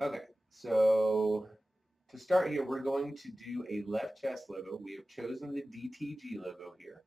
Okay, so to start here, we're going to do a left chest logo. We have chosen the DTG logo here.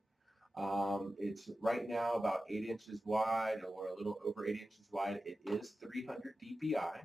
Um, it's right now about 8 inches wide or a little over 8 inches wide. It is 300 DPI.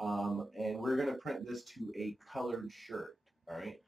Um, and we're going to print this to a colored shirt. All right.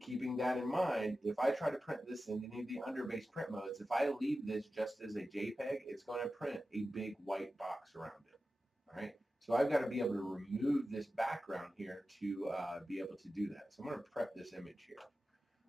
Keeping that in mind, if I try to print this in any of the underbase print modes, if I leave this just as a JPEG, it's going to print a big white box around it. All right. So I've got to be able to remove this background here to uh, be able to do that. So I'm going to prep this image here.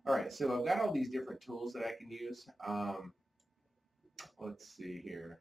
All right, so I've got all these different tools that I can use. Um, let's see here.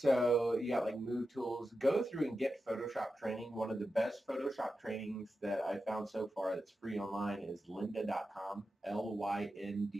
So you got like move tools. Go through and get Photoshop training. One of the best Photoshop trainings that I found so far that's free online is lynda.com, L-Y-N-D-A.com.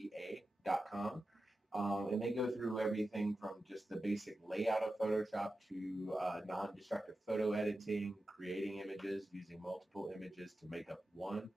Um, and they go through everything from just the basic layout of Photoshop to uh, non-destructive photo editing, creating images, using multiple images to make up one.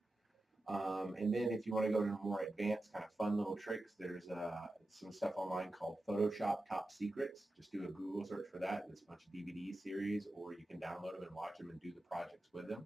Um, and then if you want to go to more advanced kind of fun little tricks, there's uh, some stuff online called Photoshop Top Secrets. Just do a Google search for that. There's a bunch of DVD series, or you can download them and watch them and do the projects with them.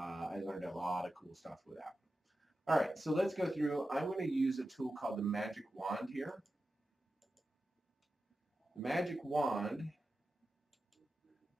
Uh, I learned a lot of cool stuff with that. All right, so let's go through. I'm going to use a tool called the Magic Wand here. Magic Wand,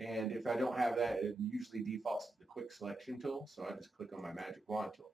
and if I don't have that, it usually defaults to the Quick Selection tool, so I just click on my Magic Wand tool.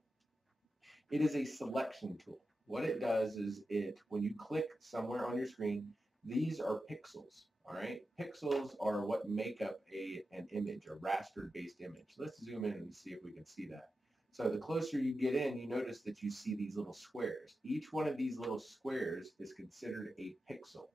It is a selection tool. What it does is it, when you click somewhere on your screen, these are pixels, all right? Pixels are what make up a, an image, a raster-based image. Let's zoom in and see if we can see that. So the closer you get in, you notice that you see these little squares. Each one of these little squares is considered a pixel.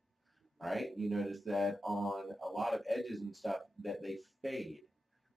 Right, you notice that on a lot of edges and stuff that they fade.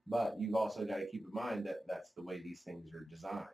But you've also got to keep in mind that that's the way these things are designed.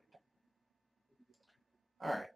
All right,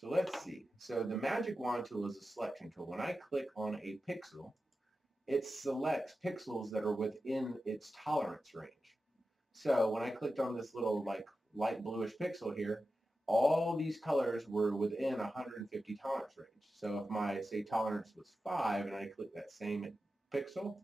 so let's see. So the magic wand tool is a selection tool. When I click on a pixel, it selects pixels that are within its tolerance range. So when I clicked on this little like light bluish pixel here, all these colors were within 150 tolerance range. So if my, say, tolerance was 5 and I click that same pixel,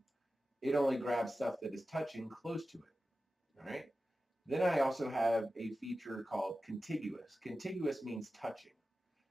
it only grabs stuff that is touching close to it. All right. Then I also have a feature called contiguous. Contiguous means touching.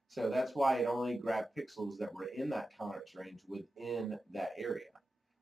So that's why it only grabbed pixels that were in that tolerance range within that area.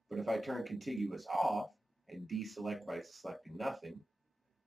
But if I turn contiguous off and deselect by selecting nothing,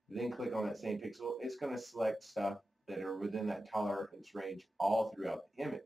then click on that same pixel, it's going to select stuff that are within that tolerance range all throughout the image.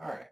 All right.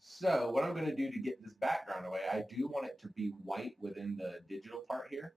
So what I'm going to do to get this background away, I do want it to be white within the digital part here.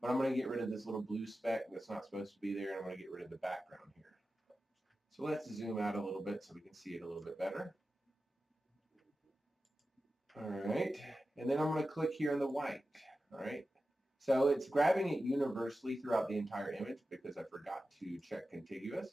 But I'm going to get rid of this little blue speck that's not supposed to be there, and I'm going to get rid of the background here. So let's zoom out a little bit so we can see it a little bit better. All right, and then I'm going to click here in the white. All right, so it's grabbing it universally throughout the entire image because I forgot to check contiguous.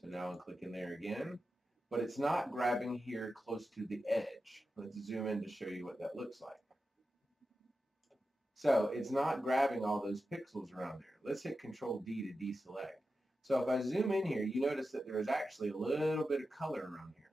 So now I'm clicking there again, but it's not grabbing here close to the edge. Let's zoom in to show you what that looks like. So it's not grabbing all those pixels around there. Let's hit Control D to deselect. So if I zoom in here, you notice that there is actually a little bit of color around here.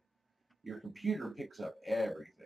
Your computer picks up everything.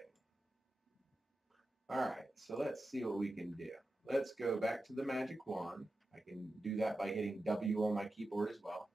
All right, so let's see what we can do. Let's go back to the magic wand. I can do that by hitting W on my keyboard as well.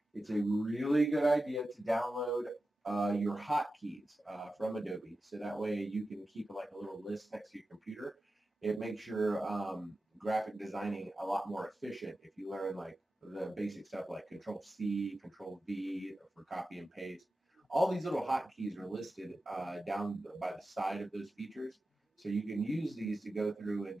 It's a really good idea to download uh, your hotkeys uh, from Adobe. So that way you can keep like a little list next to your computer it makes your um, graphic designing a lot more efficient if you learn like the basic stuff like Control C, Control V for copy and paste. All these little hotkeys are listed uh, down by the side of those features, so you can use these to go through and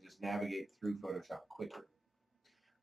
just navigate through Photoshop quicker.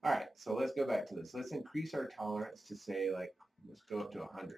All right, so let's go back to this. Let's increase our tolerance to say like, let's go up to 100.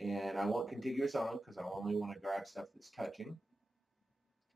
And I want contiguous on because I only want to grab stuff that's touching.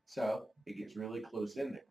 So it gets really close in there.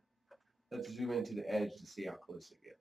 Let's zoom into the edge to see how close it gets.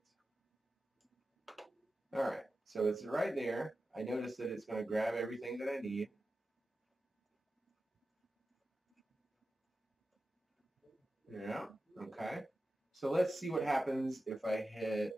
All right, so it's right there. I notice that it's going to grab everything that I need. Yeah, okay. So let's see what happens if I hit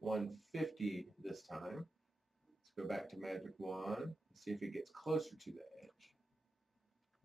150 this time. Let's go back to Magic Wand and see if it gets closer to the edge.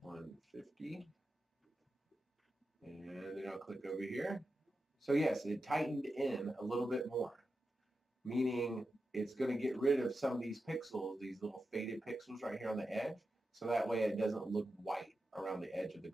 150. And then I'll click over here So yes, it tightened in a little bit more, meaning it's going to get rid of some of these pixels, these little faded pixels right here on the edge, so that way it doesn't look white around the edge of the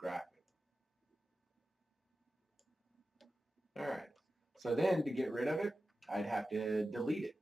graphic. Alright, so then to get rid of it, I'd have to delete it.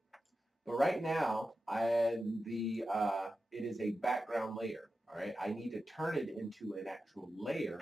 But right now, I, the uh, it is a background layer. All right, I need to turn it into an actual layer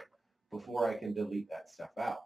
before I can delete that stuff out.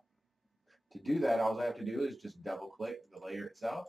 To do that, all I have to do is just double click the layer itself.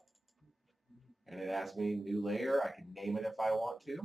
And it asks me new layer. I can name it if I want to.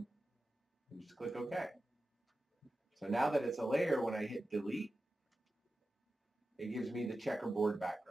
And just click OK. So now that it's a layer, when I hit delete, it gives me the checkerboard background.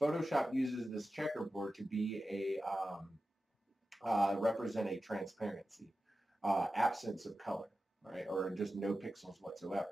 Photoshop uses this checkerboard to be a um, uh, represent a transparency, uh, absence of color, right, or just no pixels whatsoever.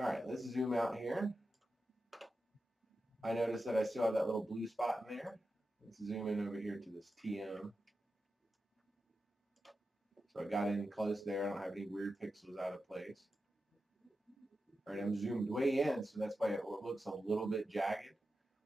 All right, let's zoom out here. I notice that I still have that little blue spot in there. Let's zoom in over here to this TM. So I got in close there. I don't have any weird pixels out of place. All right, I'm zoomed way in, so that's why it looks a little bit jagged.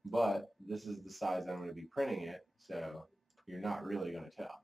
But this is the size I'm going to be printing it, so you're not really going to tell.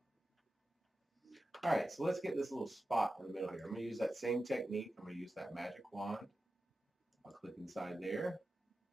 All right, so let's get this little spot in the middle here. I'm going to use that same technique. I'm going to use that magic wand. I'll click inside there.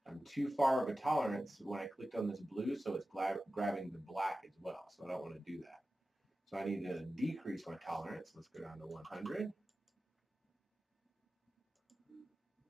I'm too far of a tolerance when I clicked on this blue, so it's grabbing the black as well. So I don't want to do that. So I need to decrease my tolerance. Let's go down to 100.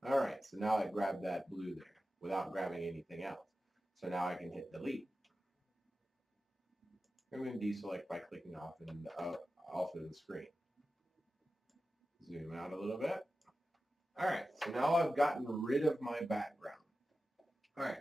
All right, so now I grabbed that blue there without grabbing anything else. So now I can hit delete. I'm going to deselect by clicking off and uh, off of the screen. Zoom out a little bit. All right, so now I've gotten rid of my background. All right,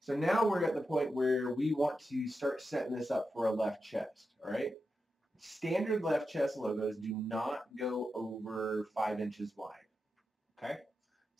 so now we're at the point where we want to start setting this up for a left chest, all right? Standard left chest logos do not go over five inches wide, okay?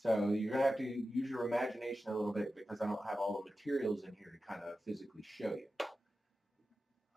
So you're going to have to use your imagination a little bit because I don't have all the materials in here to kind of physically show you.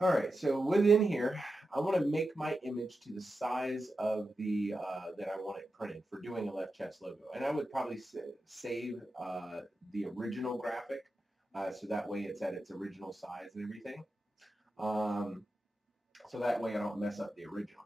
All right, so within here, I want to make my image to the size of the uh, that I want it printed for doing a left chest logo. And I would probably save uh, the original graphic uh, so that way it's at its original size and everything. Um, so that way I don't mess up the original.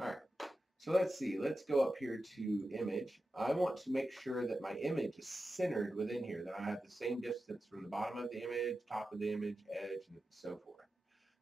All right, so let's see. Let's go up here to image. I want to make sure that my image is centered within here, that I have the same distance from the bottom of the image, top of the image, edge, and so forth.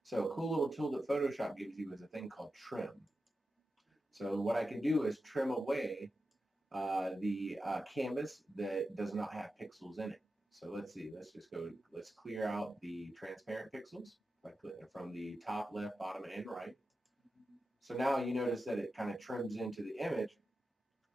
So a cool little tool that Photoshop gives you is a thing called trim. So what I can do is trim away uh, the uh, canvas that does not have pixels in it. So let's see, let's just go, let's clear out the transparent pixels from the top, left, bottom, and right. So now you notice that it kind of trims into the image.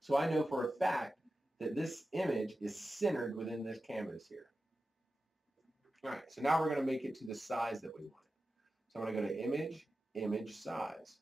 So I know for a fact that this image is centered within this canvas here. All right, so now we're going to make it to the size that we want. So I'm going to go to Image, Image Size.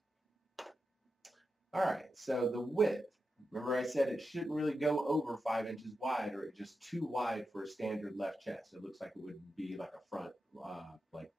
All right, so the width, remember I said it shouldn't really go over 5 inches wide or just too wide for a standard left chest. It looks like it would be like a front, uh, like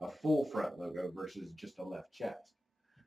a full front logo versus just a left chest.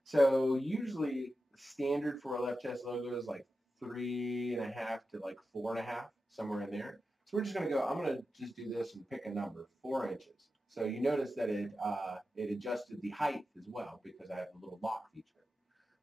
So usually standard for a left chest logo is like three and a half to like four and a half, somewhere in there. So we're just going to go, I'm going to just do this and pick a number, four inches. So you notice that it, uh, it adjusted the height as well because I have a little lock feature.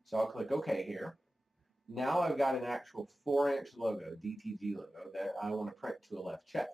So I'll click OK here. Now I've got an actual 4-inch logo, DTG logo, that I want to print to a left chest.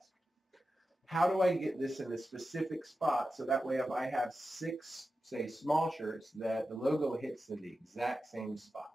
How do I get this in a specific spot so that way if I have six, say, small shirts, that the logo hits in the exact same spot?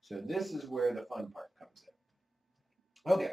So this is where the fun part comes in. Okay,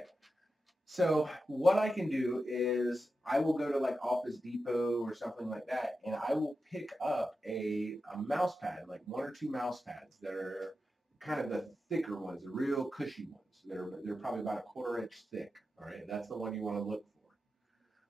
so what I can do is I will go to like Office Depot or something like that, and I will pick up a, a mouse pad, like one or two mouse pads that are kind of the thicker ones, the real cushy ones. They're, they're probably about a quarter inch thick. All right, that's the one you want to look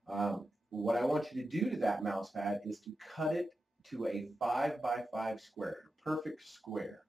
for. Um, what I want you to do to that mouse pad is to cut it to a 5 by 5 square, perfect square.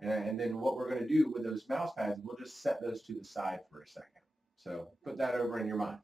And, and then what we're going to do with those mouse pads, we'll just set those to the side for a second. So put that over in your mind.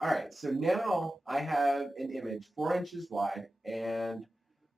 All right, so now I have an image four inches wide and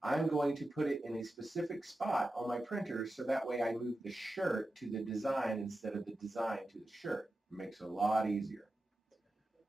I'm going to put it in a specific spot on my printer so that way I move the shirt to the design instead of the design to the shirt. It makes it a lot easier.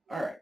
All right,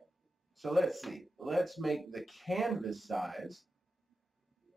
So let's see. Let's make the canvas size,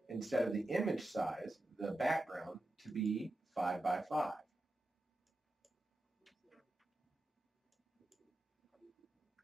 instead of the image size, the background, to be 5 by 5.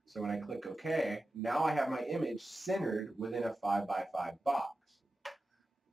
So when I click OK, now I have my image centered within a 5 by 5 box.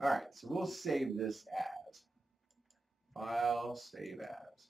All right, so we'll save this as. File, save as.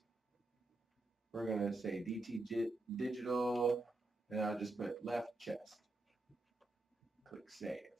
We're going to say DT Digital, and I'll just put left chest. Click Save.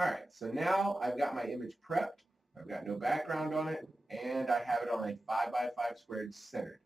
All right, so now I've got my image prepped. I've got no background on it, and I have it on a 5 by 5 squared centered.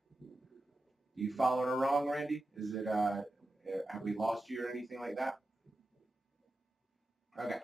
You following along, Randy? Is it, uh, have we lost you or anything like that? Okay.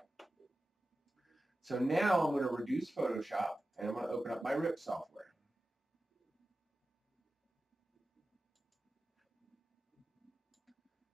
So now I'm going to reduce Photoshop, and I'm going to open up my RIP software.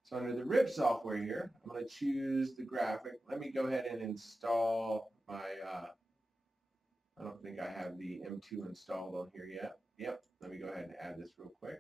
So under the RIP software here, I'm going to choose the graphic. Let me go ahead and install my, uh, I don't think I have the M2 installed on here yet. Yep, let me go ahead and add this real quick.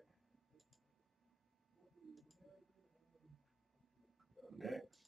next.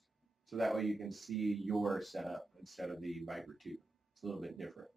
So that way you can see your setup instead of the Viper 2. It's a little bit different.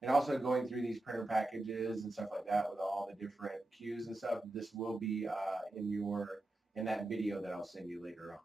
And also going through these printer packages and stuff like that with all the different queues and stuff, this will be uh, in your in that video that I'll send you later on.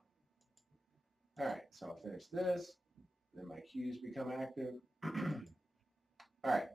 All right, so I'll finish this. Then my queues become active. all right,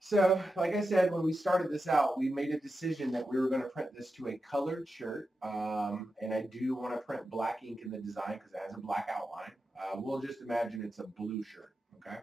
so, like I said, when we started this out, we made a decision that we were going to print this to a colored shirt. Um, and I do want to print black ink in the design because it has a black outline. Uh, we'll just imagine it's a blue shirt, okay?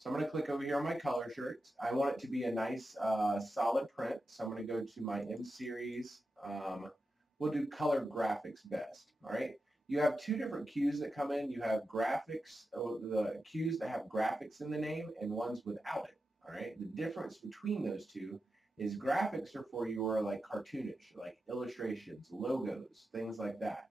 So I'm going to click over here on my color shirts. I want it to be a nice uh, solid print. So I'm going to go to my M series. Um, we'll do color graphics best, all right? You have two different queues that come in. You have graphics, oh, the queues that have graphics in the name and ones without it. All right. The difference between those two is graphics are for your like cartoonish, like illustrations, logos, things like that.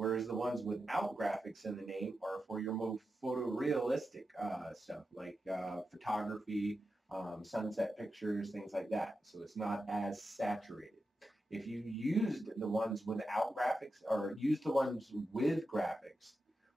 Whereas the ones without graphics in the name are for your more photorealistic uh, stuff like uh, photography, um, sunset pictures, things like that. So it's not as saturated. If you used the ones without graphics or used the ones with graphics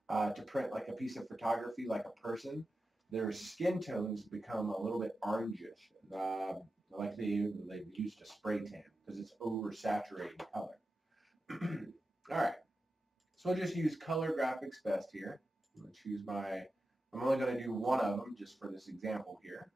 uh, to print like a piece of photography like a person, their skin tones become a little bit orangish, uh, like they, they've used a spray tan because it's oversaturating color. All right, so I'll just use color graphics best here. I'm going to choose my, I'm only going to do one of them just for this example here.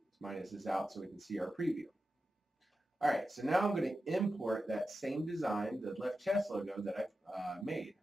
Let's minus this out so we can see our preview. All right, so now I'm going to import that same design, the left chest logo that I've uh, made.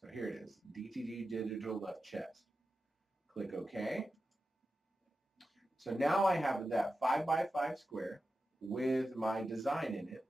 So here it is, DTG Digital Left Chest. Click OK. So now I have that 5 by 5 square with my design in it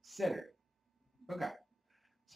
centered. Okay.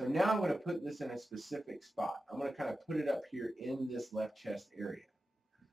So now I'm going to put this in a specific spot. I'm going to kind of put it up here in this left chest area.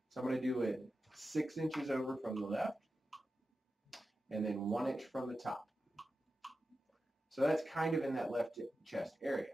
So I'm going to do it 6 inches over from the left and then 1 inch from the top. So that's kind of in that left chest area.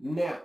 Now,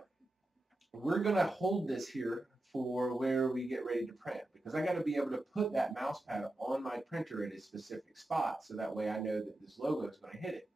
we're going to hold this here for where we get ready to print because I got to be able to put that mouse pad on my printer at a specific spot so that way I know that this logo is going to hit it.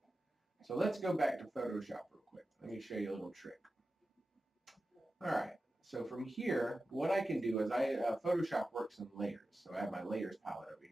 So let's go back to Photoshop real quick. Let me show you a little trick. All right, so from here, what I can do is I uh, Photoshop works in layers. So I have my layers palette over here.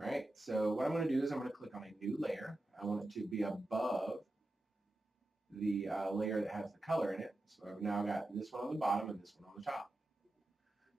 All right, so what I'm going to do is I'm going to click on a new layer. I want it to be above the uh, layer that has the color in it. So I've now got this one on the bottom and this one on the top.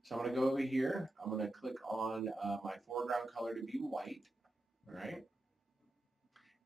So I'm going to go over here. I'm going to click on uh, my foreground color to be white. All right.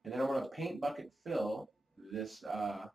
And then I'm going to paint bucket fill this, uh,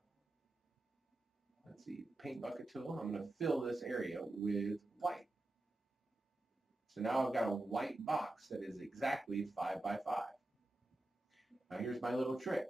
let's see, paint bucket tool. I'm going to fill this area with white. So now I've got a white box that is exactly 5 by 5. Now here's my little trick.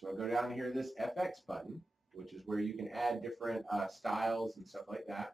So I go down here to this FX button, which is where you can add different uh, styles and stuff like that.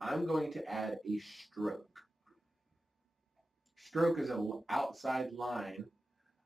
I'm going to add a stroke. Stroke is an outside line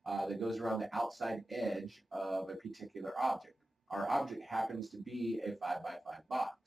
uh, that goes around the outside edge of a particular object. Our object happens to be a 5 by 5 box.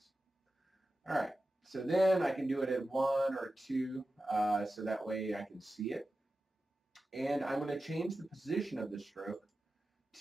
All right, so then I can do it at 1 or 2. uh, so that way I can see it. And I'm going to change the position of the stroke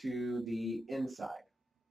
to the inside,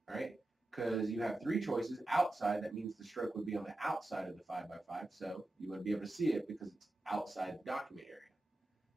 all right? Because you have three choices. Outside, that means the stroke would be on the outside of the 5x5, so you wouldn't be able to see it because it's outside the document area.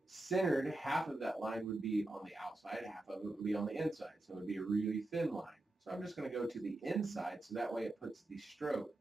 Centered, half of that line would be on the outside, half of it would be on the inside, so it would be a really thin line. So I'm just going to go to the inside, so that way it puts the stroke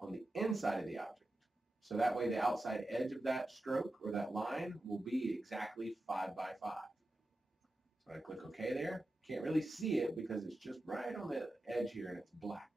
on the inside of the object. So that way the outside edge of that stroke or that line will be exactly 5 by 5. So I click OK there. Can't really see it because it's just right on the edge here and it's black.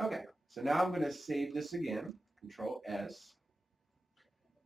Okay, so now I'm going to save this again. Control S.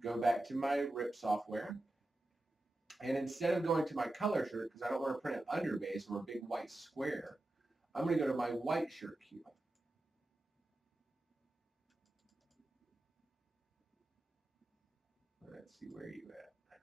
Go back to my RIP software. And instead of going to my color shirt, because I don't want to print an underbase or a big white square, I'm going to go to my white shirt queue. Let's see where you at.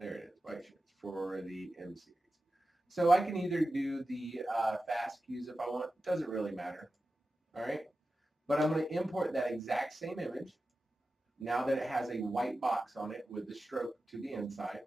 There it is, white shirts for the M series. So I can either do the uh, fast queues if I want. It doesn't really matter. All right. But I'm going to import that exact same image now that it has a white box on it with the stroke to the inside.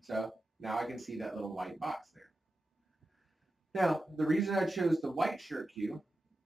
So now I can see that little white box there. Now, the reason I chose the white shirt queue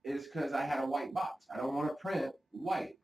is because I had a white box. I don't want to print white.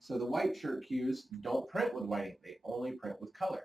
So the white shirt queues don't print with white ink. They only print with color.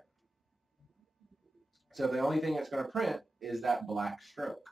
So the only thing that's going to print is that black stroke.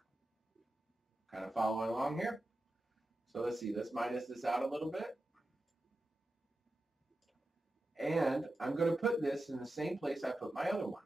Kind of following along here. So let's see, let's minus this out a little bit. And I'm going to put this in the same place I put my other one.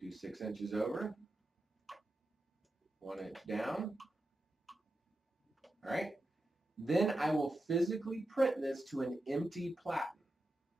Do six inches over, one inch down, all right? Then I will physically print this to an empty platen.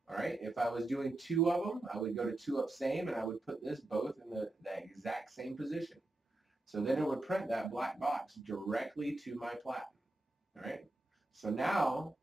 All right, if I was doing two of them, I would go to two up same and I would put this both in the, the exact same position. So then it would print that black box directly to my platen. All right, so now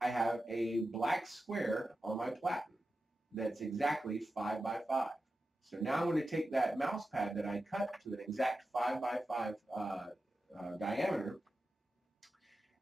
I have a black square on my platen that's exactly 5 by 5. So now I'm going to take that mouse pad that I cut to an exact 5 by 5 uh, uh, diameter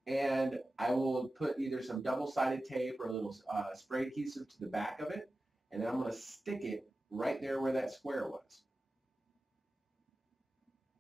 and I will put either some double-sided tape or a little uh, spray adhesive to the back of it and then I'm going to stick it right there where that square was.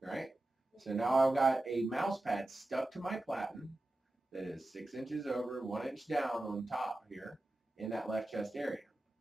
Alright, so now I've got a mouse pad stuck to my platen that is 6 inches over, 1 inch down on top here in that left chest area.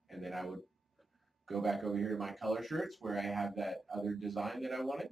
And then I would go back over here to my color shirts where I have that other design that I wanted.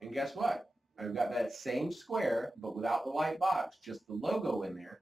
And guess what? I've got that same square, but without the white box, just the logo in there,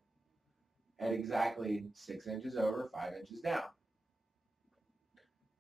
at exactly 6 inches over, 5 inches down.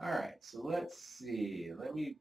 Alright, so let's see. Let me,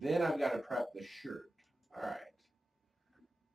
then I've got to prep the shirt. Alright.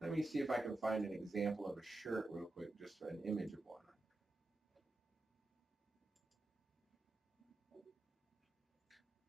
Let me see if I can find an example of a shirt real quick, just an image of one.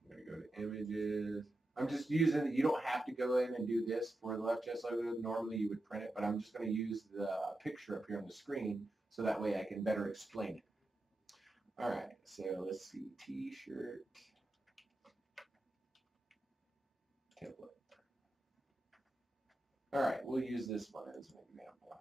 I'm going to go to images. I'm just using, you don't have to go in and do this for the left chest logo. Normally you would print it, but I'm just going to use the picture up here on the screen so that way I can better explain it. All right, so let's see, t-shirt template. All right, we'll use this one as an example.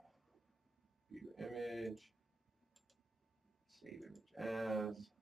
View image, save image as.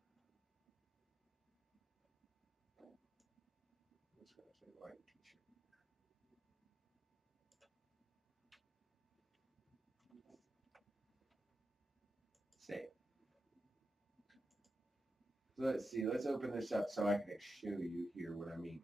Let's see, let's open this up so I can show you here what I mean.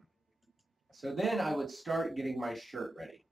So then I would start getting my shirt ready.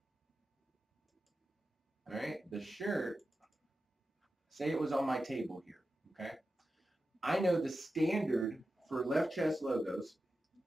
All right, the shirt, say it was on my table here, okay? I know the standard for left chest logos,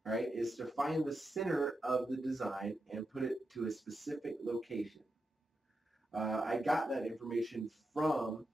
all right, is to find the center of the design and put it to a specific location. Uh, I got that information from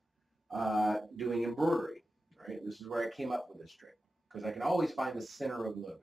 uh, doing embroidery, right? This is where I came up with this trick because I can always find the center of the logo.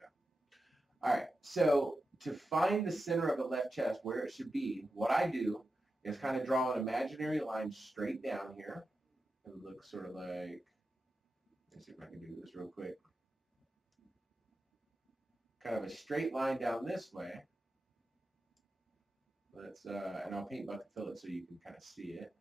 All right, so to find the center of the left chest where it should be, what I do is kind of draw an imaginary line straight down here. It looks sort of like, let's see if I can do this real quick. Kind of a straight line down this way. let's, uh, and I'll paint bucket fill it so you can kind of see it.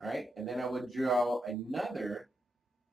All right, and then I would draw another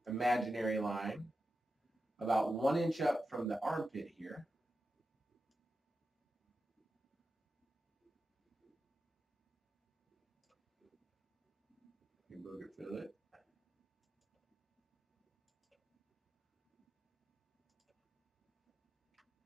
imaginary line about one inch up from the armpit here. You booger fill.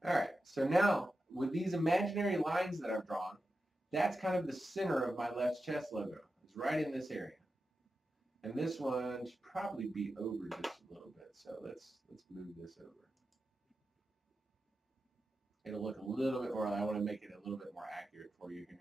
All right, so now with these imaginary lines that I've drawn, that's kind of the center of my left chest logo. It's right in this area. And this one should probably be over just a little bit. So let's let's move this over. It'll look a little bit more, I want to make it a little bit more accurate for you here.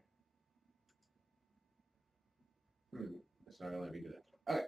Hmm, it's not let me do that. Okay.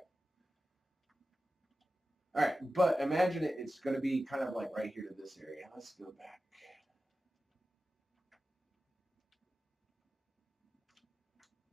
All right, but imagine it, it's going to be kind of like right here to this area. Let's go back.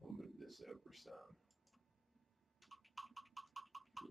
We'll move this over some.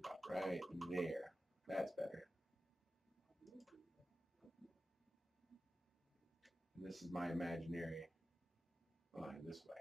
About right there. That's better. And this is my imaginary line this way.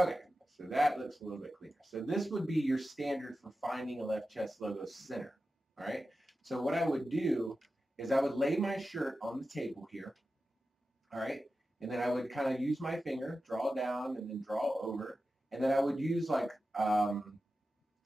Okay, so that looks a little bit cleaner. So this would be your standard for finding a left chest logo center. All right. So what I would do is I would lay my shirt on the table here. All right. And then I would kind of use my finger, draw down, and then draw over. And then I would use like um,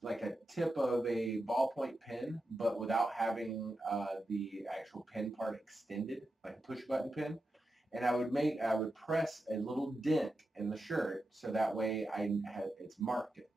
like a tip of a ballpoint pen, but without having uh, the actual pen part extended, like a push button pen. And I would make, I would press a little dent in the shirt so that way I have, it's marked it.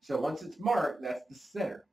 So once it's marked, that's the center.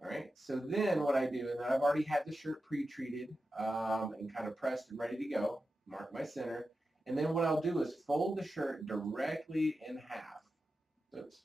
All right. So then what I do, and I've already had the shirt pre-treated um, and kind of pressed and ready to go, mark my center. And then what I'll do is fold the shirt directly in half Oops.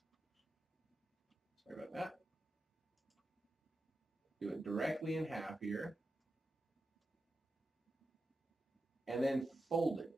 Sorry about that. Do it directly in half here. And then fold it.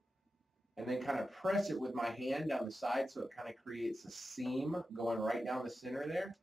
And then kind of press it with my hand down the side so it kind of creates a seam going right down the center there.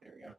There we go.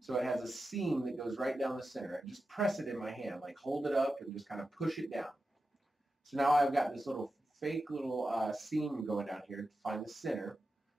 So it has a seam that goes right down the center. I just press it in my hand, like hold it up and just kind of push it down. So now I've got this little fake little uh, seam going down here to find the center.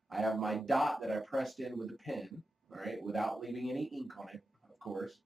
I have my dot that I pressed in with a pen, all right, without leaving any ink on it, of course,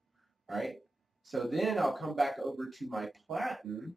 all right. So then I'll come back over to my platen.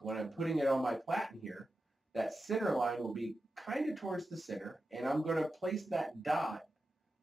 When I'm putting it on my platen here, that center line will be kind of towards the center, and I'm going to place that dot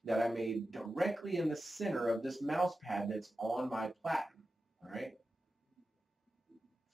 that I made directly in the center of this mouse pad that's on my platen, all right.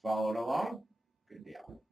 Followed along? Good deal.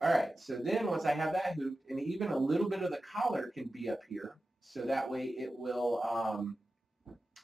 All right, so then once I have that hooped, and even a little bit of the collar can be up here, so that way it will, um,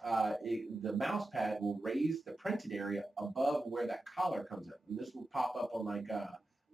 uh, it, the mouse pad will raise the printed area above where that collar comes up. And this will pop up on like uh,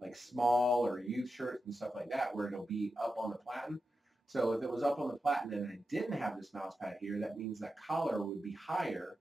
like small or youth shirts and stuff like that, where it'll be up on the platen. So if it was up on the platen and I didn't have this mouse pad here, that means that collar would be higher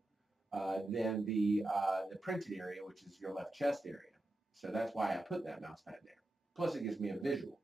uh, than the, uh, the printed area, which is your left chest area. So that's why I put that mouse pad there. Plus it gives me a visual.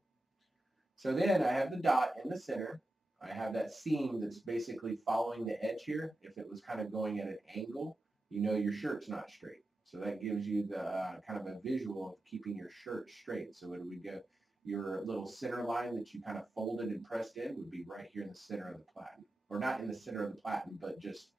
So then I have the dot in the center. I have that seam that's basically following the edge here. If it was kind of going at an angle, you know your shirt's not straight. So that gives you the uh, kind of a visual of keeping your shirt straight. So it would go, your little center line that you kind of folded and pressed in would be right here in the center of the platen. Or not in the center of the platen, but just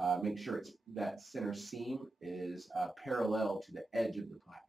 uh, make sure it's that center seam is uh, parallel to the edge of the platen.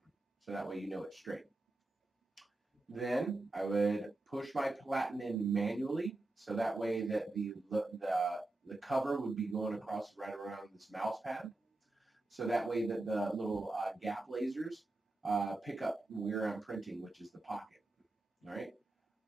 So that way you know it's straight. Then I would push my platen in manually, so that way that the, the, the cover would be going across right around this mouse pad. So that way that the little uh, gap lasers uh, pick up where I'm printing, which is the pocket. All right.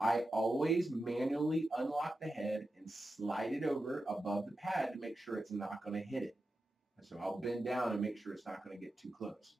I always manually unlock the head and slide it over above the pad to make sure it's not going to hit it. So I'll bend down and make sure it's not going to get too close.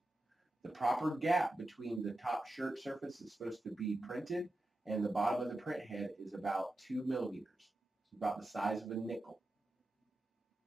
The proper gap between the top shirt surface that's supposed to be printed and the bottom of the print head is about two millimeters. It's about the size of a nickel.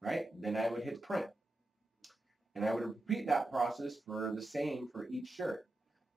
Right? Then I would hit print. And I would repeat that process for the same for each shirt.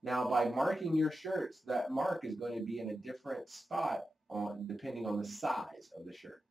Now by marking your shirts, that mark is going to be in a different spot on depending on the size of the shirt.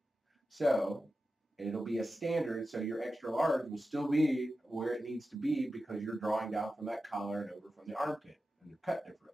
So And it'll be a standard, so your extra large will still be where it needs to be because you're drawing down from that collar and over from the armpit, and they're cut differently.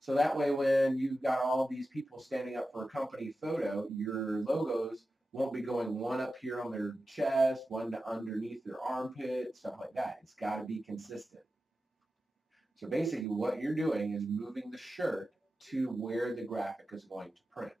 So that way when you've got all these people standing up for a company photo, your logos won't be going one up here on their chest, one to underneath their armpit, stuff like that. It's got to be consistent. So basically what you're doing is moving the shirt to where the graphic is going to print.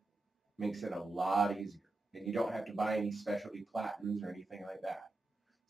Makes it a lot easier. And you don't have to buy any specialty platens or anything like that.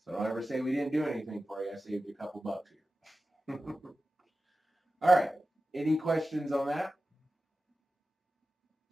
So don't ever say we didn't do anything for you. I saved you a couple bucks here. All right. Any questions on that?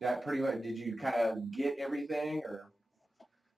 That pretty much, did you kind of get everything or?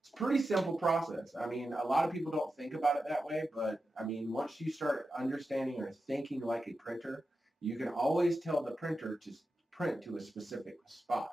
It's a pretty simple process. I mean, a lot of people don't think about it that way, but I mean, once you start understanding or thinking like a printer, you can always tell the printer to print to a specific spot.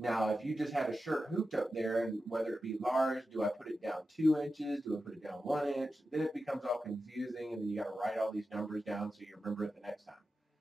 Now, if you just had a shirt hooped up there, and whether it be large, do I put it down two inches? Do I put it down one inch? Then it becomes all confusing, and then you got to write all these numbers down so you remember it the next time.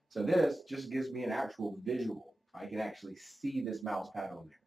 So this just gives me an actual visual. I can actually see this mouse pad on there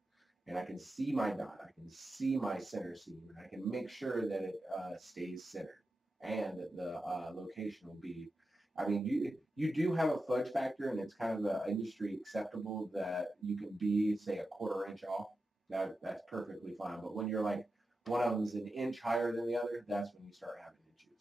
and I can see my dot, I can see my center seam, and I can make sure that it uh, stays centered and that the uh, location will be, I mean, you, you do have a fudge factor and it's kind of the industry acceptable that you can be, say, a quarter inch off. That, that's perfectly fine. But when you're like, one of them's an inch higher than the other, that's when you start having issues.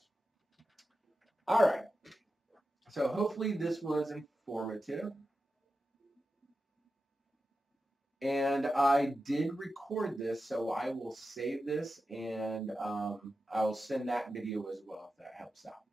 All right. So hopefully this was informative. And I did record this, so I will save this and um, I'll send that video as well if that helps out.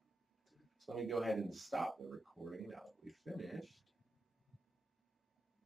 So let me go ahead and stop the recording now that we've finished.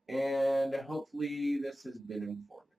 And hopefully this has been informative.